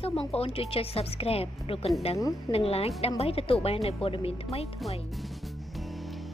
សូមបងប្អូនជួយចុច Subscribe ឬកណ្ដឹងនិង Like ដើម្បីទទួលបាននូវព័ត៌មានថ្មីថ្មី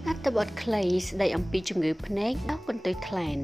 អត្ថបទខ្លីស្ដីអំពីជំងឺភ្នែកដោះកន្ទុយថ្លែន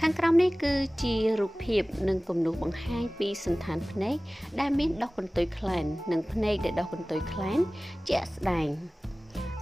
ខាងក្រោមនេះគឺជារូបភាពនិងគំនូសបង្ហាញពីសន្តានភ្នែកដែលមានដោះកន្ទុយខ្លែននិងភ្នែកដែលដោះកន្ទុយខ្លែនជាក់ស្ដែង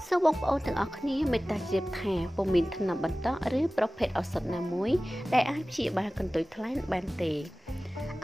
សូមបងប្អូនទាំងអស់គ្នាមេត្តាជ្រាបថាពុំមានថ្នាំបន្តក់ឬប្រភេទឱសថណាមួយដែលអាចព្យាបាលកន្ទុយថ្លែនបានទេ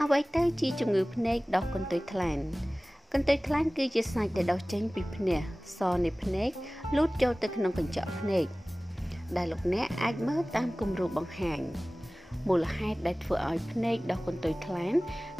អ្វីទៅជាជំងឺភ្នែកដោះកន្ទុយថ្លានកន្ទុយថ្លានគឺជាសាច់ដែលដោះចេញពីភ្នែកសនៃភ្នែកលូតចូលទៅក្នុងកញ្ចក់ភ្នែកដែលលោកអ្នកអាចមើលតាមគំរូបង្ហាញមូលហេតុដែលធ្វើឲ្យភ្នែកដោះកន្ទុយថ្លាន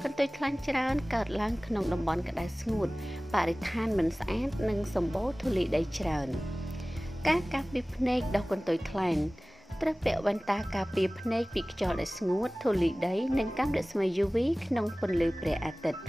កន្ទុយថ្លានច្រើនកើតឡើងក្នុងតំបន់ក្តៅស្ងួតបរិស្ថានមិនស្អាតនិងសម្បូរធូលីដីច្រើន ការកាប់ពីភ្នែកដោះកន្ទុយថ្លាន ត្រូវពាក់វ៉ែនតាការពារភ្នែកពីខ្យល់ដែលស្ងួតធូលីដីនិងកាំរស្មី UV ក្នុងពន្លឺព្រះអាទិត្យ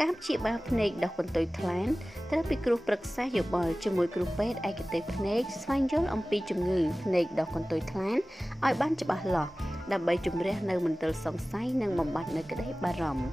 ការព្យាបាលភ្នែកដោះកន្ទុយថ្លានត្រូវពីគ្រូប្រឹក្សាយោបល់ជាមួយគ្រូពេទ្យឯកទេសភ្នែកស្វែងយល់អំពីជំងឺភ្នែកដោះកន្ទុយថ្លានឲ្យបានច្បាស់លាស់ ដើម្បីជំរះនៅមន្ទិលសង្ស័យនិងបំបត្តិនៅក្តីបារម្ភ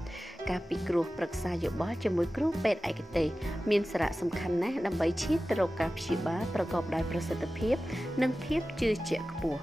ការពិគ្រោះប្រឹក្សាយោបល់ជាមួយគ្រូពេទ្យឯកទេសមានសារៈសំខាន់ណាស់ដើម្បីឈានទៅរកការព្យាបាលប្រកបដោយប្រសិទ្ធភាព និងភាពជឿជាក់ខ្ពស់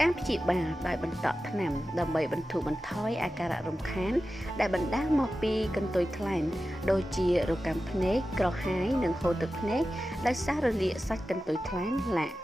ការព្យាបាលដោយបន្តក់ថ្នាំដើម្បីបន្ធូរបន្ថយអាការៈរំខាន ដែលបណ្ដាលមកពីកន្ទុយថ្លែងដូចជារកាំភ្នែកក្រហាយនិងហូរទឹកភ្នែកដោយសាររលាកសាច់កន្ទុយថ្លែងឡាក់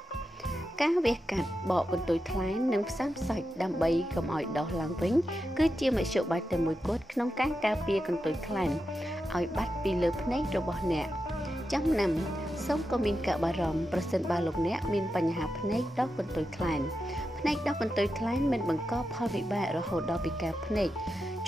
ការវះកាត់បកកន្ទុយថ្លែងនិងផ្សំសាច់ដើម្បីកុំឲ្យដោះឡើងវិញ គឺជាមធ្យោបាយតែមួយគត់ក្នុងការការពារកន្ទុយថ្លែងឲ្យបាត់ពីលើភ្នែករបស់អ្នកចំណាំសូមក៏មានការបារម្ភប្រសិនបើលោកអ្នកមានបញ្ហាភ្នែកដោះកន្ទុយថ្លែងភ្នែកដោះកន្ទុយថ្លែងមិនបង្កផលវិបាករហូតដល់ពិការភ្នែក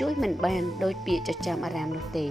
ជួយមិនបានដោយពាក្យចចាមអារាមនោះទេ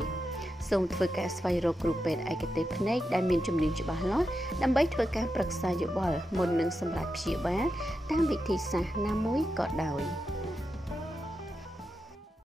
សូមធ្វើការស្វែងរកគ្រូពេទ្យឯកទេសភ្នែកដែលមានជំនាញច្បាស់លាស់ដើម្បីធ្វើការប្រឹក្សាយោបល់មុននឹងសម្រាប់ព្យាបាលតាមវិធីសាស្ត្រណាមួយក៏ដោយ។